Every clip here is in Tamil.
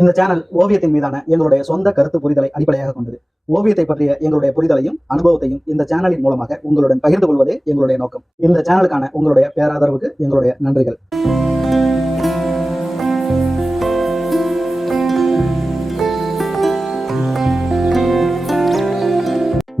இந்த சேனல் ஓவியத்தின் மீதான எங்களுடைய சொந்த கருத்து புரிதலை அடிப்படையாக கொண்டது. ஓவியத்தை பற்றிய எங்களுடைய புரிதலையும் அனுபவத்தையும் இந்த சேனலின் மூலமாக உங்களுடன் பகிர்ந்து கொள்வதே எங்களுடைய நோக்கம். இந்த சேனலுக்கான உங்களுடைய பேராதரவுக்கு எங்களுடைய நன்றிகள்.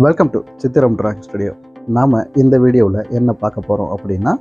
Welcome to Chithiram drawing studio நாம் இந்த வீடியோவில் என்ன பார்க்க போகிறோம் அப்படின்னா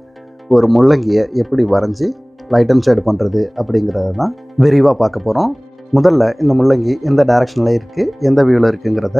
ஒரு முள்ளங்கியை எப்படி வரைஞ்சி லைட் அண்ட் ஷேடு பண்ணுறது அப்படிங்கிறத தான் விரிவாக பார்க்க போகிறோம் முதல்ல இந்த முள்ளங்கி எந்த டைரக்ஷனில் இருக்குது எந்த வியூவில் இருக்குங்கிறத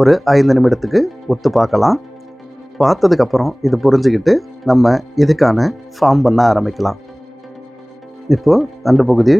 ஒரு ஐந்து நிமிடத்துக்கு ஒத்து பார்க்கலாம். பார்த்ததுக்கப்புறம் இது புரிஞ்சுக்கிட்டு நம்ம இதுக்கான ஃபார்ம் பண்ண ஆரம்பிக்கலாம். இப்போது தண்டு பகுதி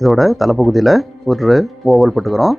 இதோட தலைப்பகுதியில் ஒரு ஓவல் போட்டுக்கிறோம்.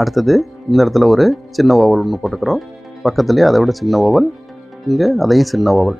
அடுத்தது இந்த இடத்துல ஒரு சின்ன ஓவல் ஒன்று போட்டுக்கிறோம். பக்கத்துலேயே அதை விட சின்ன ஓவல் இங்கே அதையும் சின்ன ஓவல்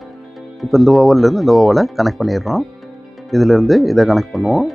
இப்போ இந்த ஓவல்லேருந்து இந்த ஓவலை கனெக்ட் பண்ணிடுறோம். இதிலேருந்து இதை கனெக்ட் பண்ணுவோம்.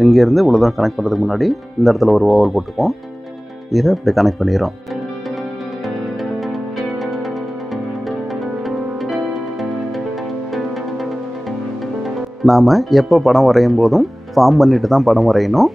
இங்கேருந்து இவ்வளோ தூரம் கனெக்ட் பண்ணுறதுக்கு முன்னாடி இந்த இடத்துல ஒரு ஓவல் போட்டுப்போம் இதை இப்படி கனெக்ட் பண்ணிடுறோம். நாம் எப்போ படம் வரையும் போதும் ஃபார்ம் பண்ணிட்டு தான் படம் வரையணும்.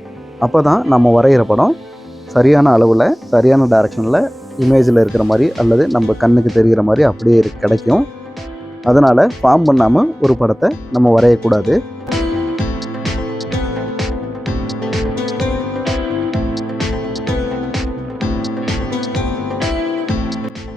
அப்போ தான் நம்ம வரைகிற படம் சரியான அளவில் சரியான டைரக்ஷனில் இமேஜில் இருக்கிற மாதிரி அல்லது நம்ம கண்ணுக்கு தெரிகிற மாதிரி அப்படியே கிடைக்கும். அதனால் ஃபார்ம் பண்ணாமல் ஒரு படத்தை நம்ம வரையக்கூடாது.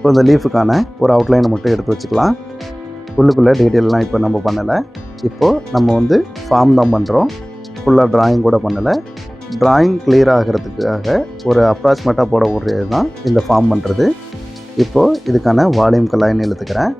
இப்போ இந்த லீஃபுக்கான ஒரு அவுட்லைனை மட்டும் எடுத்து வச்சுக்கலாம். உள்ளுக்குள்ளே டீட்டெயிலெலாம் இப்போ நம்ம பண்ணலை. இப்போது நம்ம வந்து ஃபார்ம் தான் பண்ணுறோம் ஃபுல்லாக ட்ராயிங் கூட பண்ணலை. ட்ராயிங் கிளியர் ஆகிறதுக்காக ஒரு அப்ராக்சிமேட்டாக போட விடுறது தான் இந்த ஃபார்ம் பண்ணுறது இப்போது இதுக்கான வால்யூம் லைன் எழுத்துக்கிறேன்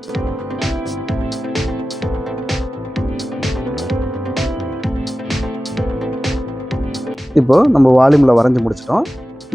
இப்போது நம்ம வால்யூமில் வரைஞ்சி முடிச்சிட்டோம்.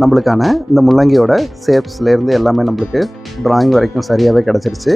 நம்மளுக்கான இந்த முள்ளங்கியோட ஷேப்ஸ்லேருந்து எல்லாமே நம்மளுக்கு ட்ராயிங் வரைக்கும் சரியாகவே கிடச்சிருச்சு.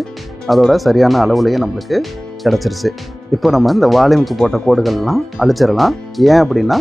அதோட சரியான அளவுலேயே நம்மளுக்கு கிடச்சிருச்சு. இப்போ நம்ம இந்த வால்யூமுக்கு போட்ட கோடுகள்லாம் அழிச்சிடலாம். ஏன் அப்படின்னா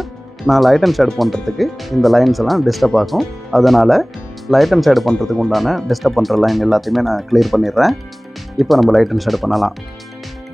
நான் லைட் அண்ட் ஷேட் பண்ணுறதுக்கு இந்த லைன்ஸ் எல்லாம் டிஸ்டர்ப் ஆகும். அதனால் லைட் அண்ட் ஷேடு பண்ணுறதுக்கு உண்டான டிஸ்டர்ப் பண்ணுற லைன் எல்லாத்தையுமே நான் கிளியர் பண்ணிடுறேன். இப்போ நம்ம லைட் அண்ட் ஷேடு பண்ணலாம்.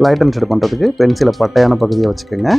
லைட் அண்ட் ஷேடு பண்ணுறதுக்கு பென்சிலை பட்டையான பகுதியை வச்சுக்கோங்க.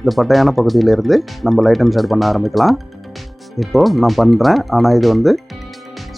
இந்த பட்டையான பகுதியிலேருந்து நம்ம லைட் அண்ட் ஷேடு பண்ண ஆரம்பிக்கலாம். இப்போது நான் பண்ணுறேன் ஆனால் இது வந்து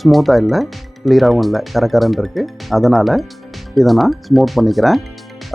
ஸ்மூத்தாக இல்லை கிளியராகவும் இல்லை கரகரன்னு இருக்குது அதனால் இதை நான் ஸ்மூத் பண்ணிக்கிறேன்.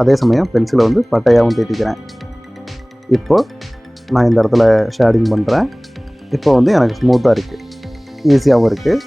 அதே சமயம் பென்சிலை வந்து பட்டையாகவும் தீட்டிக்கிறேன் இப்போது நான் இந்த இடத்துல ஷேடிங் பண்ணுறேன் இப்போ வந்து எனக்கு ஸ்மூத்தாக இருக்குது ஈஸியாகவும் இருக்குது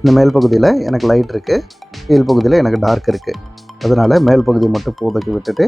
இந்த மேல் பகுதியில் எனக்கு லைட் இருக்குது கீழ் பகுதியில் எனக்கு டார்க் இருக்குது அதனால் மேல் பகுதியை மட்டும் போதைக்கு விட்டுட்டு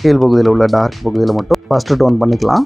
கீழ் பகுதியில் உள்ள டார்க் பகுதியில் மட்டும் ஃபஸ்ட்டு டோன் பண்ணிக்கலாம்.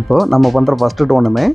இப்போது நம்ம பண்ணுற ஃபஸ்ட்டு டோனுமே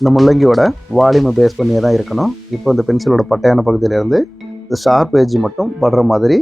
இந்த முள்ளங்கியோட வால்யூமை பேஸ் பண்ணியே தான் இருக்கணும். இப்போ இந்த பென்சிலோட பட்டையான பகுதியிலேருந்து இந்த ஷார்ப் ஏஜ் மட்டும் படுற மாதிரி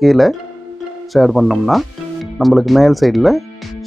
கீழே ஷேட் பண்ணோம்னா நம்மளுக்கு மேல் சைடில்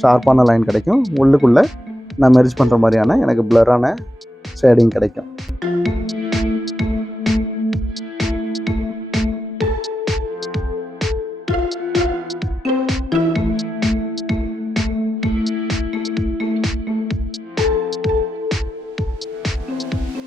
ஷார்ப்பான லைன் கிடைக்கும். உள்ளுக்குள்ளே நான் மெர்ஜ் பண்ணுற மாதிரியான எனக்கு பிளரான ஷேடிங் கிடைக்கும்.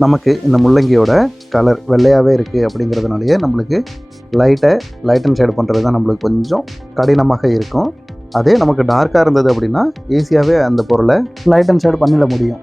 நமக்கு இந்த முள்ளங்கியோட கலர் வெள்ளையாகவே இருக்குது அப்படிங்கிறதுனாலேயே நம்மளுக்கு லைட்டை லைட் அண்ட் ஷேடு பண்ணுறது தான் நம்மளுக்கு கொஞ்சம் கடினமாக இருக்கும். அதே நமக்கு டார்க்காக இருந்தது அப்படின்னா ஈஸியாகவே அந்த பொருளை லைட் அண்ட் ஷேட் பண்ணிட முடியும்.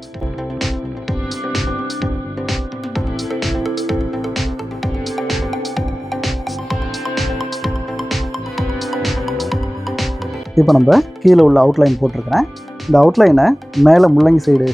இப்போ நம்ம கீழே உள்ள அவுட்லைன் போட்டிருக்கிறேன். இந்த அவுட்லைனை மேலே முள்ளங்கி சைடு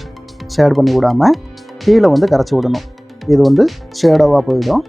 ஷேட் பண்ணி விடாமல் கீழே வந்து கரைச்சி விடணும். இது வந்து ஷேடோவாக போயிடும்.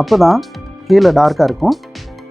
அப்போ தான் கீழே டார்க்காக இருக்கும்.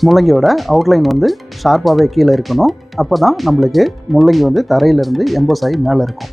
முள்ளங்கியோட அவுட்லைன் வந்து ஷார்ப்பாகவே கீழே இருக்கணும். அப்போ தான் நம்மளுக்கு முள்ளங்கி வந்து தரையிலேருந்து எம்போஸ் ஆகி மேலே இருக்கும்.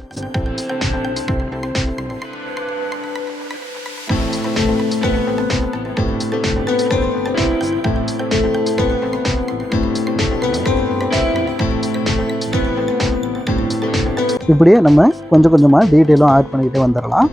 இப்படியே நம்ம கொஞ்சம் கொஞ்சமாக டீட்டெயிலும் ஆட் பண்ணிக்கிட்டே வந்துடலாம்.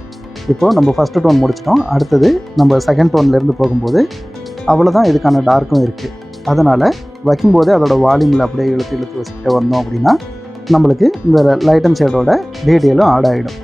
இப்போது நம்ம ஃபஸ்ட்டு டோன் முடிச்சிட்டோம். அடுத்தது நம்ம செகண்ட் டோன்லேருந்து போகும்போது அவ்வளோதான் இதுக்கான டார்க்கும் இருக்குது அதனால் வைக்கும்போதே அதோட வால்யூமில் அப்படியே இழுத்து இழுத்து வச்சுக்கிட்டே வந்தோம் அப்படின்னா நம்மளுக்கு இந்த லைட் அண்ட் ஷேடோட டீட்டெயிலும் ஆட் ஆகிடும்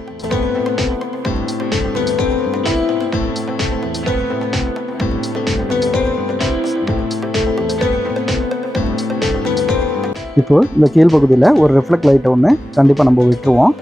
இப்போ இந்த கீழ்ப்பகுதியில் ஒரு ரிஃப்ளெக்ட் லைட்டை ஒன்று கண்டிப்பாக நம்ம விட்டுருவோம்.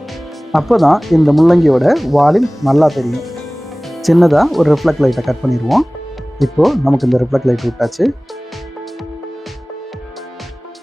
அப்போ தான் இந்த முள்ளங்கியோட வால்யூம் நல்லா தெரியும். சின்னதாக ஒரு ரிஃப்ளெக்ட் லைட்டை கட் பண்ணிடுவோம். இப்போது நமக்கு இந்த ரிஃப்ளெக்ட் லைட் விட்டாச்சு.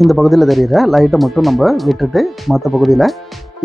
இந்த பகுதியில் தெரிகிற லைட்டை மட்டும் நம்ம விட்டுட்டு மற்ற பகுதியில்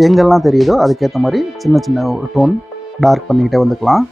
எங்கெல்லாம் தெரியுதோ அதுக்கேற்ற மாதிரி சின்ன சின்ன ஒரு டோன் டார்க் பண்ணிக்கிட்டே வந்துக்கலாம்.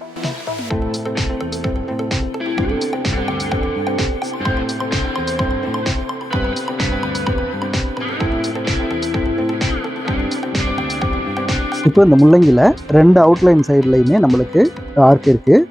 இப்போ இந்த முள்ளங்கியில் ரெண்டு அவுட்லைன் சைட்லையுமே நம்மளுக்கு டார்க் இருக்குது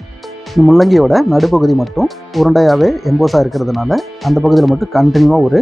இந்த முள்ளங்கியோட நடுப்பகுதி மட்டும் உருண்டையாகவே எம்போஸாக இருக்கிறதுனால அந்த பகுதியில் மட்டும் கண்டினியூவாக ஒரு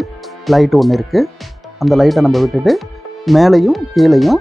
லைட் ஒன்று இருக்குது அந்த லைட்டை நம்ம விட்டுட்டு மேலேயும் கீழேயும்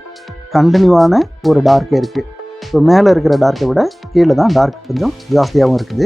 கண்டினியூவான ஒரு டார்க்கே இருக்குது இப்போ மேலே இருக்கிற டார்க்கை விட கீழே தான் டார்க் கொஞ்சம் ஜாஸ்தியாகவும் இருக்குது.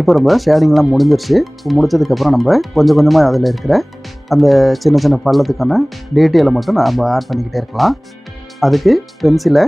இப்போ நம்ம ஷேடிங்லாம் முடிஞ்சிருச்சு. இப்போ முடிச்சதுக்கப்புறம் நம்ம கொஞ்சம் கொஞ்சமாக அதில் இருக்கிற அந்த சின்ன சின்ன பள்ளத்துக்கான டீட்டெயிலை மட்டும் நம்ம ஆட் பண்ணிக்கிட்டே இருக்கலாம். அதுக்கு பென்சிலை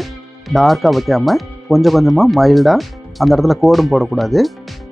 டார்க்காக வைக்காமல் கொஞ்சம் கொஞ்சமாக மைல்டாக அந்த இடத்துல கோடும் போடக்கூடாது.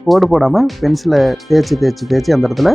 கோடு போடாமல் பென்சிலை தேய்ச்சி தேய்ச்சி தேய்ச்சி அந்த இடத்துல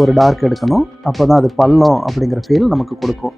ஒரு டார்க் எடுக்கணும். அப்போ தான் அது பள்ளம் அப்படிங்கிற ஃபீல் நமக்கு கொடுக்கும்.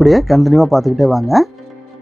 அப்படியே கண்டினியூவாக பார்த்துக்கிட்டே வாங்க.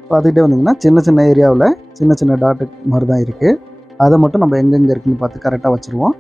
பார்த்துக்கிட்டே வந்தீங்கன்னா சின்ன சின்ன ஏரியாவில் சின்ன சின்ன டாட்டு மாதிரி தான் இருக்குது அதை மட்டும் நம்ம எங்கெங்கே இருக்குன்னு பார்த்து கரெக்டாக வச்சுருவோம்.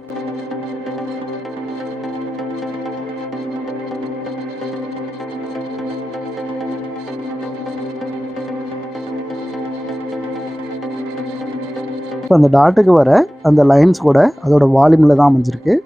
இப்போ அந்த டாட்டுக்கு வர அந்த லைன்ஸ் கூட அதோட வால்யூமில் தான் அமைஞ்சிருக்கு.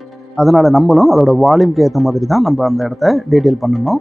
அதனால் நம்மளும் அதோட வால்யூம்க்கு ஏற்ற மாதிரி தான் நம்ம அந்த இடத்த டீட்டெயில் பண்ணணும்.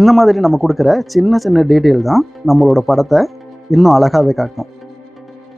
இந்த மாதிரி நம்ம கொடுக்குற சின்ன சின்ன டீட்டெயில் தான் நம்மளோட படத்தை இன்னும் அழகாகவே காட்டும்.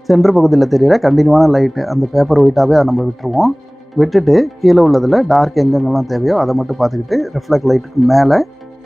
சென்டர் பகுதியில் தெரிகிற கண்டினியூவான லைட்டு அந்த பேப்பர் ஒயிட்டாகவே நம்ம விட்டுருவோம். விட்டுட்டு கீழே உள்ளதில் டார்க் எங்கெங்கெல்லாம் தேவையோ அதை மட்டும் பார்த்துக்கிட்டு ரிஃப்ளெக்ட் லைட்டுக்கு மேலே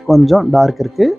கொஞ்சம் டார்க் இருக்குது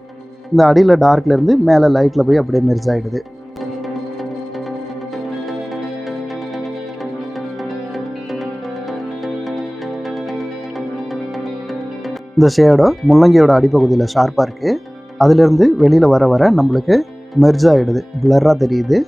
இந்த அடியில் டார்க்லேருந்து மேலே லைட்டில் போய் அப்படியே மெர்ஜ் ஆகிடுது இந்த ஷேடோ முள்ளங்கியோட அடிப்பகுதியில் ஷார்ப்பாக இருக்குது அதுலேருந்து வெளியில் வர வர நம்மளுக்கு மெர்ஜ் ஆகிடுது பிளராக தெரியுது.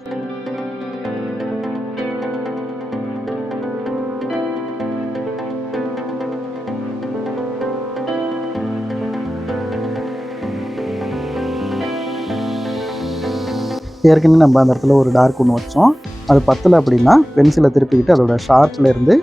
ஏற்கனவே நம்ம அந்த இடத்துல ஒரு டார்க் ஒன்று வச்சோம். அது பத்தலை அப்படின்னா பென்சிலை திருப்பிக்கிட்டு அதோட ஷார்ப்லேருந்து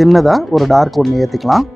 சின்னதாக ஒரு டார்க் ஒன்று ஏற்றிக்கலாம்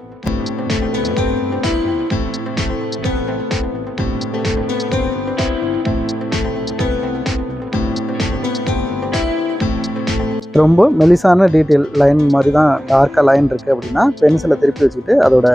ரொம்ப மெலிசான டீட்டெயில் லைன் மாதிரி தான் டார்க்காக லைன் இருக்குது அப்படின்னா பென்சிலை திருப்பி வச்சுக்கிட்டு அதோட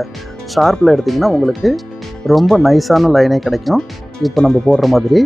ஷார்ப்பில் எடுத்திங்கன்னா உங்களுக்கு ரொம்ப நைஸான லைனே கிடைக்கும். இப்போ நம்ம போடுற மாதிரி.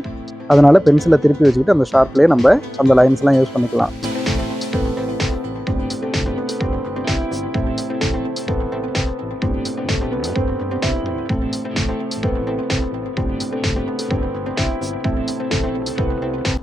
அதனால் பென்சிலை திருப்பி வச்சுக்கிட்டு அந்த ஷார்ப்லேயே நம்ம அந்த லைன்ஸ்லாம் யூஸ் பண்ணிக்கலாம்.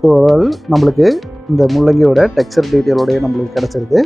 ஓவரால் நம்மளுக்கு இந்த முள்ளங்கியோட டெக்ஸ்சர் டீட்டெயிலோடய நம்மளுக்கு கிடச்சிருது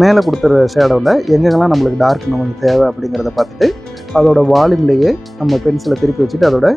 மேலே கொடுத்துற ஷேடோவில் எங்கெங்கெல்லாம் நம்மளுக்கு டார்க் நமக்கு தேவை அப்படிங்கிறத பார்த்துட்டு அதோட வால்யூம்லேயே நம்ம பென்சிலை திருப்பி வச்சுட்டு அதோட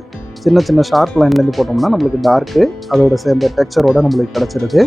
சின்ன சின்ன ஷார்ப் லைன்லேருந்து போட்டோம்னா நம்மளுக்கு டார்க்கு அதோட சேர்ந்த டெக்ஸ்சரோட நம்மளுக்கு கிடச்சிருது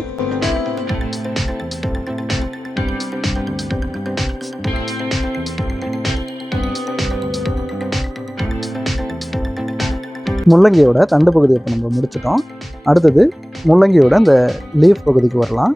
முள்ளங்கியோட தண்டு பகுதியை இப்போ நம்ம முடிச்சிட்டோம். அடுத்தது முள்ளங்கியோட இந்த லீஃப் பகுதிக்கு வரலாம்.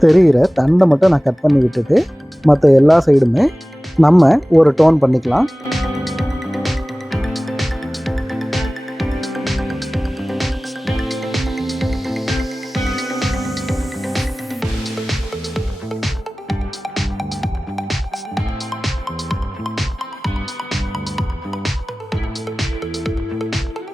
தெரிகிற தண்டை மட்டும் நான் கட் பண்ணி விட்டுட்டு மற்ற எல்லா சைடுமே நம்ம ஒரு டோன் பண்ணிக்கலாம்.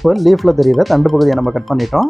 இப்போ லீஃபில் தெரிகிற தண்டு பகுதியை நம்ம கட் பண்ணிட்டோம்.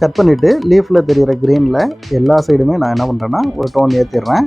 கட் பண்ணிவிட்டு லீஃபில் தெரிகிற க்ரீனில் எல்லா சைடுமே நான் என்ன பண்ணுறேன்னா ஒரு டோன் ஏற்றிடுறேன்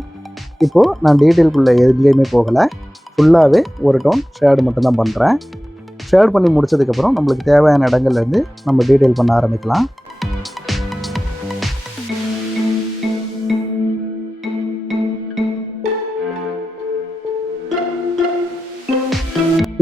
இப்போது நான் டீட்டெயிலுக்குள்ளே எதுலேயுமே போகலை. ஃபுல்லாகவே ஒரு டோன் ஷேடு மட்டும்தான் பண்ணுறேன் ஷேட் பண்ணி முடிச்சதுக்கப்புறம் நம்மளுக்கு தேவையான இடங்கள்லேருந்து நம்ம டீட்டெயில் பண்ண ஆரம்பிக்கலாம்.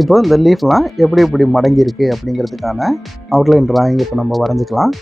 இப்போ இந்த லீஃப்லாம் எப்படி எப்படி மடங்கியிருக்கு அப்படிங்கிறதுக்கான அவுட்லைன் டிராயிங் இப்போ நம்ம வரைஞ்சிக்கலாம்.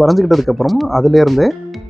வரைஞ்சிக்கிட்டதுக்கப்புறம் அதுலேருந்து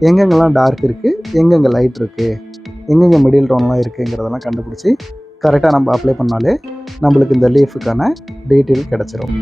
எங்கெங்கெல்லாம் டார்க் இருக்குது எங்கெங்கே லைட் இருக்குது எங்கெங்கே மிடில் டோன்லாம் இருக்குங்கிறதெல்லாம் கண்டுபிடிச்சி கரெக்டாக நம்ம அப்ளை பண்ணாலே நம்மளுக்கு இந்த லீஃபுக்கான டீட்டெயில் கிடச்சிரும்.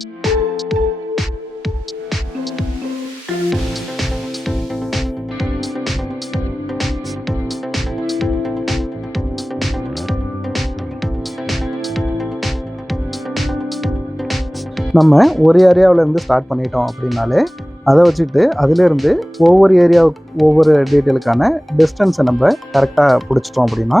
நம்ம ஒரு ஏரியாவிலேருந்து ஸ்டார்ட் பண்ணிட்டோம் அப்படின்னாலே அதை வச்சுட்டு அதுலேருந்து ஒவ்வொரு ஏரியாவுக்கு ஒவ்வொரு டீட்டெயிலுக்கான டிஸ்டன்ஸை நம்ம கரெக்டாக பிடிச்சிட்டோம் அப்படின்னா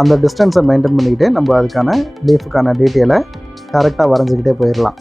அந்த டிஸ்டன்ஸை மெயின்டைன் பண்ணிக்கிட்டே நம்ம அதுக்கான லீஃபுக்கான டீட்டெயிலை கரெக்டாக வரைஞ்சிக்கிட்டே போயிடலாம்.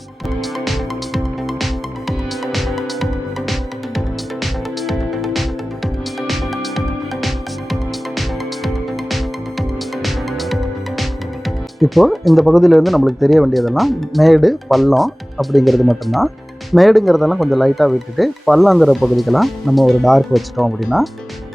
இப்போது இந்த பகுதியிலேருந்து நம்மளுக்கு தெரிய வேண்டியதெல்லாம் மேடு பள்ளம் அப்படிங்கிறது மட்டும்தான். மேடுங்கிறதெல்லாம் கொஞ்சம் லைட்டாக விட்டுட்டு பள்ளங்கிற பகுதிக்கெல்லாம் நம்ம ஒரு டார்க் வச்சிட்டோம் அப்படின்னா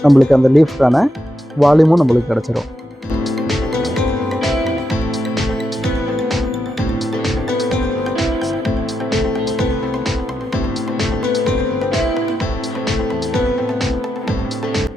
நம்மளுக்கு அந்த லீஃப்க்கான வால்யூமும் நம்மளுக்கு கிடச்சிரும்.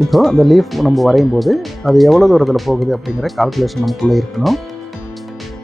இப்போ அந்த லீஃப் நம்ம வரையும் போது அது எவ்வளோ தூரத்தில் போகுது அப்படிங்கிற கால்குலேஷன் நமக்குள்ளே இருக்கணும்.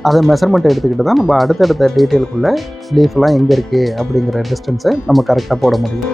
அதை மெஷர்மெண்ட் எடுத்துக்கிட்டு தான் நம்ம அடுத்தடுத்த டீட்டெயிலுக்குள்ளே லீஃப்லாம் எங்கே இருக்குது அப்படிங்கிற டிஸ்டன்ஸை நம்ம கரெக்டாக போட முடியும்.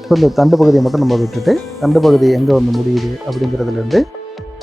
இப்போ இந்த தண்டு பகுதியை மட்டும் நம்ம விட்டுட்டு தண்டு பகுதி எங்கே வந்து முடியுது அப்படிங்கிறதுலேருந்து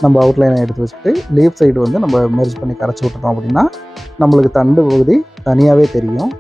நம்ம அவுட்லைனை எடுத்து வச்சுட்டு லீஃப் சைடு வந்து நம்ம மெர்ஜ் பண்ணி கரைச்சி விட்டுட்டோம் அப்படின்னா நம்மளுக்கு தண்டு பகுதி தனியாகவே தெரியும்.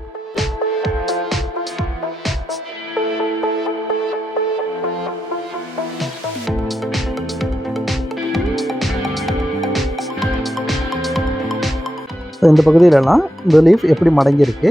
இந்த பகுதியிலலாம் இந்த லீஃப் எப்படி மடங்கியிருக்கு?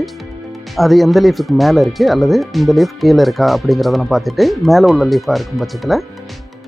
அது எந்த லீஃபுக்கு மேலே இருக்குது அல்லது இந்த லீஃப் கீழே இருக்கா? அப்படிங்கிறதெல்லாம் பார்த்துட்டு மேலே உள்ள லீஃபாக இருக்கும் பட்சத்தில்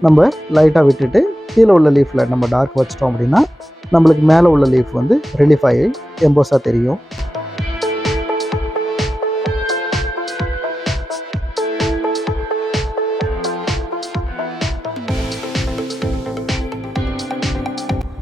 நம்ம லைட்டாக விட்டுட்டு கீழே உள்ள லீஃபில் நம்ம டார்க் வச்சிட்டோம் அப்படின்னா நம்மளுக்கு மேலே உள்ள லீஃப் வந்து ரிலீஃப் ஆகி எம்போஸாக தெரியும்.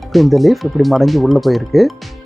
இப்போ இந்த லீஃப் இப்படி மடங்கி உள்ளே போயிருக்கு.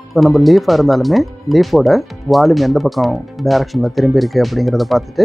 இப்போ நம்ம லீஃபாக இருந்தாலுமே லீஃபோட வால்யூம் எந்த பக்கம் டைரக்ஷனில் திரும்பி இருக்குது அப்படிங்கிறத பார்த்துட்டு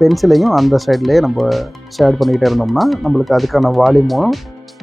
பென்சிலையும் அந்த சைட்லேயே நம்ம ஷேட் பண்ணிக்கிட்டே இருந்தோம்னா நம்மளுக்கு அதுக்கான வால்யூமும்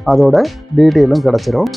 அதோட டீட்டெயிலும் கிடச்சிரும்.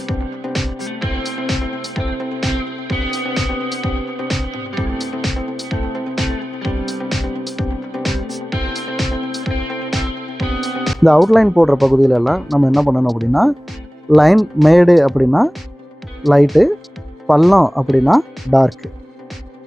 இந்த அவுட்லைன் போடுற பகுதியிலெல்லாம் நம்ம என்ன பண்ணணும் அப்படின்னா லைன் மேடு அப்படின்னா லைட்டு பள்ளம் அப்படின்னா டார்க்கு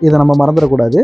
இதை நம்ம மறந்துடக்கூடாது.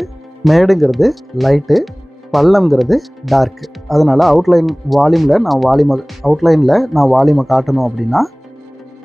மேடுங்கிறது லைட்டு பள்ளம்ங்கிறது டார்க்கு அதனால் அவுட்லைன் வால்யூமில் நான் வால்யூமை அவுட்லைனில் நான் வால்யூமை காட்டணும் அப்படின்னா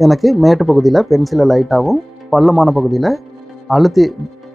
எனக்கு மேட்டு பகுதியில் பென்சிலை லைட்டாகவும் பள்ளமான பகுதியில் அழுத்தி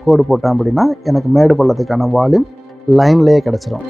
கோடு போட்டேன் அப்படின்னா எனக்கு மேடு பள்ளத்துக்கான வால்யூம் லைன்லேயே கிடச்சிரும்.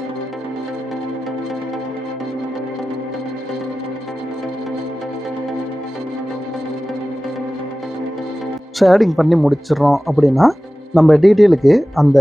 ஷேடிங் பண்ணி முடிச்சிடுறோம் அப்படின்னா நம்ம டீட்டெயிலுக்கு அந்த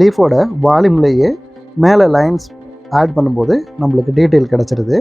லீஃபோட வால்யூம்லேயே மேலே லைன்ஸ் ஆட் பண்ணும்போது நம்மளுக்கு டீட்டெயில் கிடச்சிருது.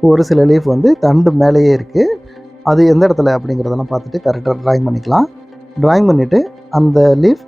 ஒரு சில லீஃப் வந்து தண்டு மேலேயே இருக்குது அது எந்த இடத்துல அப்படிங்கிறதெல்லாம் பார்த்துட்டு கரெக்டாக ட்ராயிங் பண்ணிக்கலாம். ட்ராயிங் பண்ணிவிட்டு அந்த லீஃப்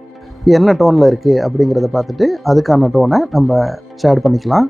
என்ன டோனில் இருக்குது அப்படிங்கிறத பார்த்துட்டு அதுக்கான டோனை நம்ம ஷேட் பண்ணிக்கலாம்.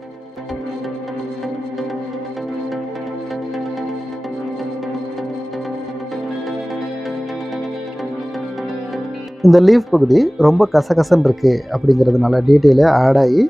இந்த லீஃப் பகுதி ரொம்ப கசகசன்னு இருக்குது அப்படிங்கிறதுனால டீட்டெயிலு ஆட் ஆகி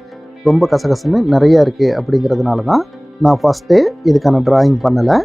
ரொம்ப கசகசன்னு நிறையா இருக்குது அப்படிங்கிறதுனால தான் நான் ஃபஸ்ட்டே இதுக்கான ட்ராயிங் பண்ணலை.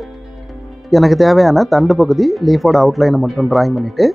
எனக்கு தேவையான தண்டு பகுதி லீஃபோட அவுட்லைனை மட்டும் ட்ராயிங் பண்ணிவிட்டு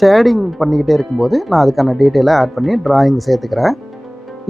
ஷேடிங் பண்ணிக்கிட்டே இருக்கும்போது நான் அதுக்கான டீட்டெயிலை ஆட் பண்ணி ட்ராயிங் சேர்த்துக்கிறேன்.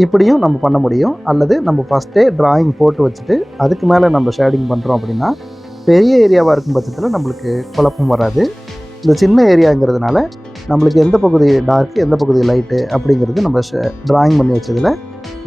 இப்படியும் நம்ம பண்ண முடியும். அல்லது நம்ம ஃபஸ்ட்டே ட்ராயிங் போட்டு வச்சுட்டு அதுக்கு மேலே நம்ம ஷேடிங் பண்ணுறோம் அப்படின்னா பெரிய ஏரியாவாக இருக்கும் பட்சத்தில் நம்மளுக்கு குழப்பம் வராது. இந்த சின்ன ஏரியாங்கிறதுனால நம்மளுக்கு எந்த பகுதி டார்க் எந்த பகுதி லைட்டு அப்படிங்கிறது நம்ம ட்ராயிங் பண்ணி வச்சதில்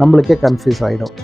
நம்மளுக்கே கன்ஃபியூஸ் ஆகிடும்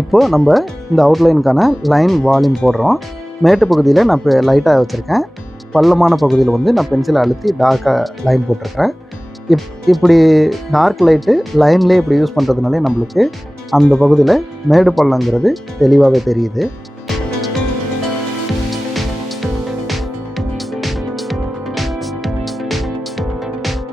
இப்போது நம்ம இந்த அவுட்லைனுக்கான லைன் வால்யூம் போடுறோம். மேட்டு பகுதியில் நான் இப்போ லைட்டாக வச்சுருக்கேன். பள்ளமான பகுதியில் வந்து நான் பென்சிலை அழுத்தி டார்க்காக லைன் போட்டிருக்கேன் இப் இப்படி டார்க் லைட்டு லைன்லேயே இப்படி யூஸ் பண்ணுறதுனாலே நம்மளுக்கு அந்த பகுதியில் மேடு பள்ளங்கிறது தெளிவாகவே தெரியுது.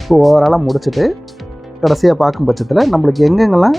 இப்போ ஓவராலாக முடிச்சுட்டு கடைசியாக பார்க்கும் பட்சத்தில் நம்மளுக்கு எங்கெங்கெல்லாம்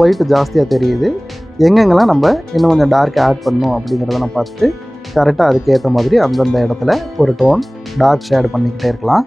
ஒயிட் ஜாஸ்தியாக தெரியுது எங்கெங்கெல்லாம் நம்ம இன்னும் கொஞ்சம் டார்க் ஆட் பண்ணணும் அப்படிங்கிறத நான் பார்த்துட்டு கரெக்டாக அதுக்கேற்ற மாதிரி அந்தந்த இடத்துல ஒரு டோன் டார்க் ஷேட் பண்ணிக்கிட்டே இருக்கலாம்.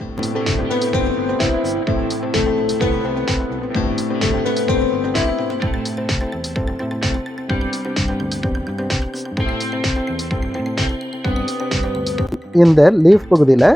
இந்த லீஃப் பகுதியில்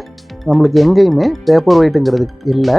நம்மளுக்கு எங்கேயுமே பேப்பர் ஒயிட்டுங்கிறது இல்லை.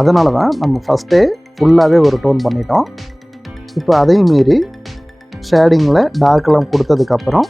அதனால தான் நம்ம ஃபஸ்ட்டே ஃபுல்லாகவே ஒரு டோன் பண்ணிட்டோம். இப்போ அதையும் மீறி ஷேடிங்கில் டார்க்கெல்லாம் கொடுத்ததுக்கப்புறம்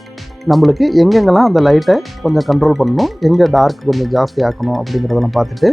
நம்மளுக்கு எங்கெங்கெல்லாம் அந்த லைட்டை கொஞ்சம் கண்ட்ரோல் பண்ணணும் எங்கே டார்க் கொஞ்சம் ஜாஸ்தி ஆக்கணும் அப்படிங்கிறதெல்லாம் பார்த்துட்டு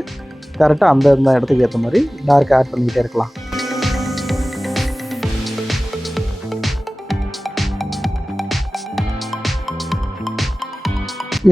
கரெக்டாக அந்த அந்த இடத்துக்கு ஏற்ற மாதிரி டார்க் ஆட் பண்ணிக்கிட்டே இருக்கலாம்.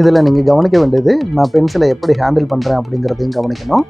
இதில் நீங்கள் கவனிக்க வேண்டியது நான் பென்சிலை எப்படி ஹேண்டில் பண்ணுறேன் அப்படிங்கிறதையும் கவனிக்கணும்.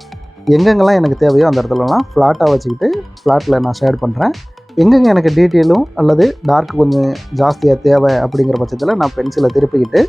எங்கெங்கெல்லாம் எனக்கு தேவையோ அந்த இடத்துலலாம் ஃப்ளாட்டாக வச்சுக்கிட்டு ஃப்ளாட்டில் நான் ஷேட் பண்ணுறேன் எங்கெங்கே எனக்கு டீட்டெயிலும் அல்லது டார்க் கொஞ்சம் ஜாஸ்தியாக தேவை அப்படிங்கிற பட்சத்தில் நான் பென்சிலை திருப்பிக்கிட்டு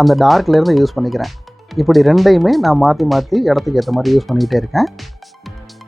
அந்த டார்க்லேருந்து யூஸ் பண்ணிக்கிறேன். இப்படி ரெண்டையுமே நான் மாற்றி மாற்றி இடத்துக்கு ஏற்ற மாதிரி யூஸ் பண்ணிக்கிட்டே இருக்கேன்.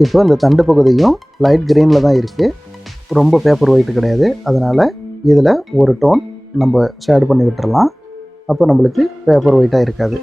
இப்போ இந்த தண்டு பகுதியும் லைட் க்ரீனில் தான் இருக்குது ரொம்ப பேப்பர் ஒயிட் கிடையாது. அதனால் இதில் ஒரு டோன் நம்ம ஷேட் பண்ணி விட்டுறலாம். அப்போ நம்மளுக்கு பேப்பர் ஒயிட்டாக இருக்காது.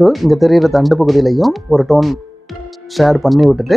ஸோ இங்கே தெரிகிற தண்டு பகுதியிலையும் ஒரு டோன் ஷேட் பண்ணி விட்டுட்டு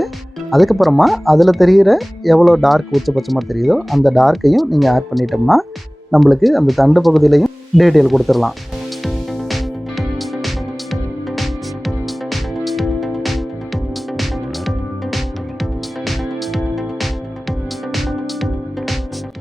அதுக்கப்புறமா அதில் தெரிகிற எவ்வளோ டார்க் உச்சபட்சமாக தெரியுதோ அந்த டார்க்கையும் நீங்கள் ஆட் பண்ணிட்டோம்னா நம்மளுக்கு அந்த தண்டு பகுதியிலையும் டீட்டெயில் கொடுத்துடலாம்.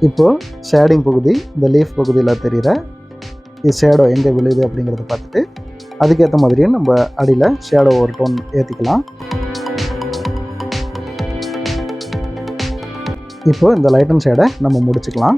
இப்போது ஷேடிங் பகுதி இந்த லீஃப் பகுதியில் தெரிகிற இது ஷேடோ எங்கே விழுது அப்படிங்கிறத பார்த்துட்டு அதுக்கேற்ற மாதிரியும் நம்ம அடியில் ஷேடோ ஒரு டோன் ஏற்றிக்கலாம் இப்போது இந்த லைட் அண்ட் ஷேடை நம்ம முடிச்சுக்கலாம்.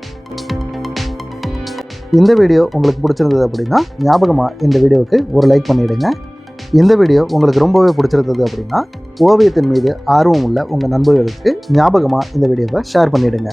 இந்த வீடியோ உங்களுக்கு பிடிச்சிருந்தது அப்படின்னா ஞாபகமாக இந்த வீடியோவுக்கு ஒரு லைக் பண்ணிவிடுங்க இந்த வீடியோ உங்களுக்கு ரொம்பவே பிடிச்சிருந்தது அப்படின்னா ஓவியத்தின் மீது ஆர்வம் உள்ள உங்கள் நண்பர்களுக்கு ஞாபகமாக இந்த வீடியோவை ஷேர் பண்ணிவிடுங்க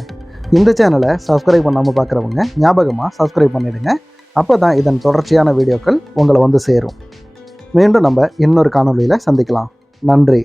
இந்த சேனலை சப்ஸ்கிரைப் பண்ணாமல் பார்க்குறவங்க ஞாபகமாக சப்ஸ்கிரைப் பண்ணிவிடுங்க அப்போ தான் இதன் தொடர்ச்சியான வீடியோக்கள் உங்களை வந்து சேரும். மீண்டும் நம்ம இன்னொரு காணொளியில் சந்திக்கலாம். நன்றி.